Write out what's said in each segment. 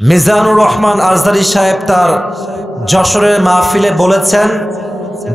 মিজানুর রহমান আজদারি সাহেব তার যশোরের মাহফিলে বলেছেন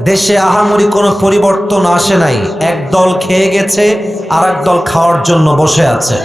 দেশে আহামরি কোনো পরিবর্তন আসে নাই। এক দল খেয়ে গেছে আর এক দল খাওয়ার জন্য বসে আছে।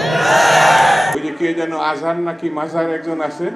কে যেন আজহার নাকি মাঝার একজন আছে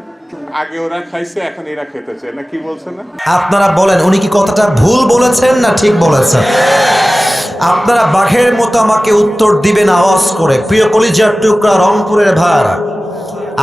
আগে ওরা খাইছে এখন এরা খেতেছে। না কি বলছে না? আপনারা বলেন উনি কি কথাটা ভুল বলেছেন না ঠিক বলেছেন? আপনারা বাঘের মতো আমাকে উত্তর দিবেন আওয়াজ করে। প্রিয় কলিজার টুকরা রংপুরের ভাড়া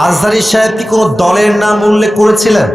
আজহারি সাহেব কি কোনো দলের নাম উল্লেখ করেছিলেন?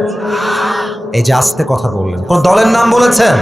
এই যে আস্তে কথা বললেন। কোন দলের নাম বলেছেন?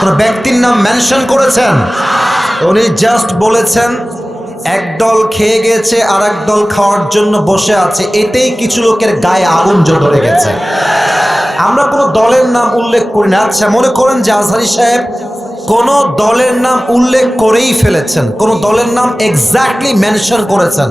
কোন ব্যক্তির নাম মেনশন করেছেন? উনি জাস্ট বলেছেন, এক দল খেয়ে গেছে আর এক দল খাওয়ার জন্য বসে আছে। এতেই কিছু লোকের গায়ে আগুন ধরে গেছে। আমরা কোনো দলের নাম উল্লেখ করি না। আচ্ছা মনে করেন যে আজহারি সাহেব কোন দলের নাম উল্লেখ করেই ফেলেছেন, কোন দলের নাম এক্স্যাক্টলি মেনশন করেছেন।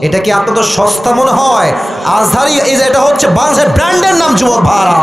এটা কি আপনাদের সস্তা মনে হয়? আজহারি, এই যে এটা হচ্ছে বাংলাদেশের ব্র্যান্ডের নাম, যুবক ভাড়া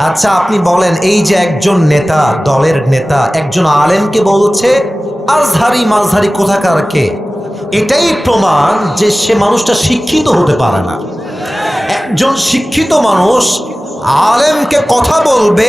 আচ্ছা আপনি বলেন, এই যে একজন নেতা, দলের নেতা, একজন আলেমকে বলছে, আজহারি মাঝহারি কোথাকার কে? এটাই প্রমাণ যে সে মানুষটা শিক্ষিত হতে পারে না। একজন শিক্ষিত মানুষ আলেমকে কথা বলবে,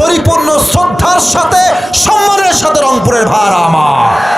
পরিপূর্ণ শ্রদ্ধার সাথে, সম্মানের সাথে রংপুরের ভার আমার।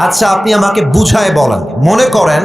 আচ্ছা আপনি আমাকে বুঝায় বলেন। মনে করেন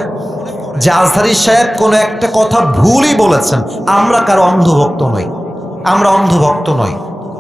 যে আজহারি সাহেব কোনো একটা কথা ভুলই বলেছেন। আমরা কারও অন্ধভক্ত নই। আমরা অন্ধভক্ত নই।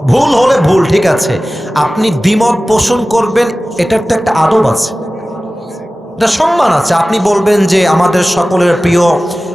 ভুল হলে ভুল, ঠিক আছে। আপনি দ্বিমত পোষণ করবেন, এটার তো একটা আদব আছে। এটা সম্মান আছে। আপনি বলবেন যে আমাদের সকলের প্রিয়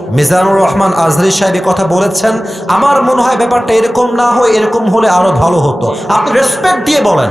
মিজানুর রহমান আজহারি সাহেব কথা বলেছেন। আমার মনে হয় ব্যাপারটা এরকম না হয়, এরকম হলে আরও ভালো হতো। আপনি রেসপেক্ট দিয়ে বলেন।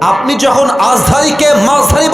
আপনি যখন আজহারিকে মাঝধারি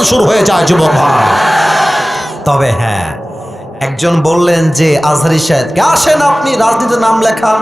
রক্তক্ষরণ শুরু হয়ে যায় যুবক ভাই। তবে হ্যাঁ একজন বললেন যে, আজহারি সাহেবকে আসেন আপনি? রাজনীতিতে নাম লেখান।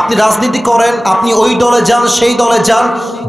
আপনি রাজনীতি করেন, আপনি ওই দলে যান, সেই দলে যান।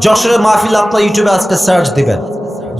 যশোরের মাহফিল আপনার ইউটিউবে আজকে সার্চ দিবেন।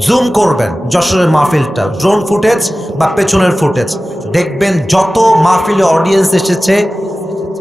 জুম করবেন, যশোরের মাহফিলটা। ড্রোন ফুটেজ বা পেছনের ফুটেজ দেখবেন যত মাহফিলে অডিয়েন্স এসেছে,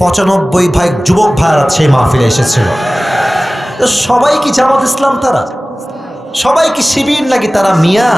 পঁচানব্বই ভাই, যুবক ভাইয়ারা সেই মাহফিলে এসেছিল। সবাই কি জামাত ইসলাম তারা? সবাই কি শিবির নাকি তারা মিয়া,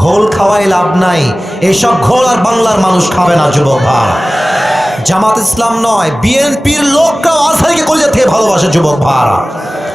ঘোল খাওয়াই লাভ নাই। এইসব ঘোল আর বাংলার মানুষ খাবে না, যুবক ভাই। জামাত ইসলাম নয়, বিএনপির লোকরাও আজহারিকে কলিজা থেকে ভালোবাসে, যুবক ভাড়া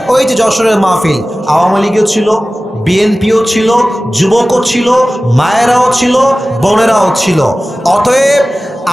ওই যে যশোরের মাহফিল, আওয়ামী লীগও ছিল, বিএনপিও ছিল, যুবকও ছিল, মায়েরাও ছিল, বোনেরাও ছিল। অতএব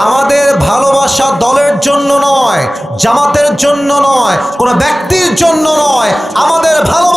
আমাদের ভালোবাসা দলের জন্য নয়, জামাতের জন্য নয়, কোনো ব্যক্তির জন্য নয়, আমাদের ভালোবাসা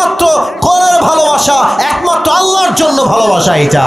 একমাত্র কোরআনের ভালোবাসা, একমাত্র আল্লাহর জন্য ভালোবাসা এটা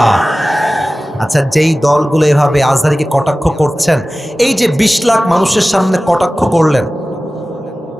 আচ্ছা যেই দলগুলো এভাবে আজহারিকে কটাক্ষ করছেন, এই যে বিশ লাখ মানুষের সামনে কটাক্ষ করলেন,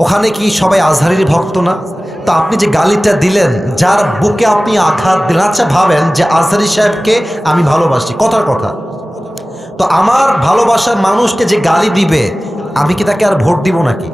ওখানে কি সবাই আজহারির ভক্ত না? তো আপনি যে গালিটা দিলেন, যার বুকে আপনি আঘাত দিলেন আচ্ছা ভাবেন যে আজহারি সাহেবকে আমি ভালোবাসি, কথার কথা। তো আমার ভালোবাসার মানুষকে যে গালি দিবে, আমি কি তাকে আর ভোট দিব নাকি?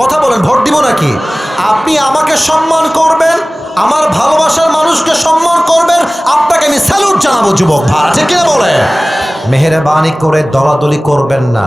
কথা বলেন, ভোট দিব নাকি? আপনি আমাকে সম্মান করবেন, আমার ভালোবাসার মানুষকে সম্মান করবেন, আপনাকে আমি স্যালুট জানাব, যুবক ভাড়া ঠিক কিনা বলে মেহরবানি করে দলাদলি করবেন না।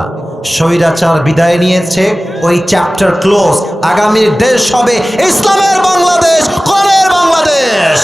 স্বৈরাচার বিদায় নিয়েছে, ওই চ্যাপ্টার ক্লোজ আগামীর দেশ হবে ইসলামের বাংলাদেশ, কোরআনের বাংলাদেশ।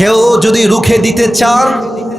কেউ যদি রুখে দিতে চান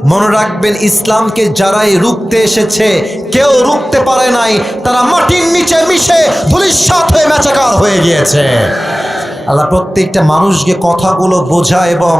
মনে রাখবেন, ইসলামকে যারাই রুখতে এসেছে, কেউ রুখতে পারে নাই, তারা মাটির নিচে মিশে ধুলিস্বাত হয়ে মেচাকার হয়ে গিয়েছে। আল্লাহ প্রত্যেকটা মানুষকে কথাগুলো বোঝা এবং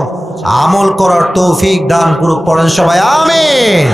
আমল করার তৌফিক দান করুক, পড়েন সবাই, আমিন।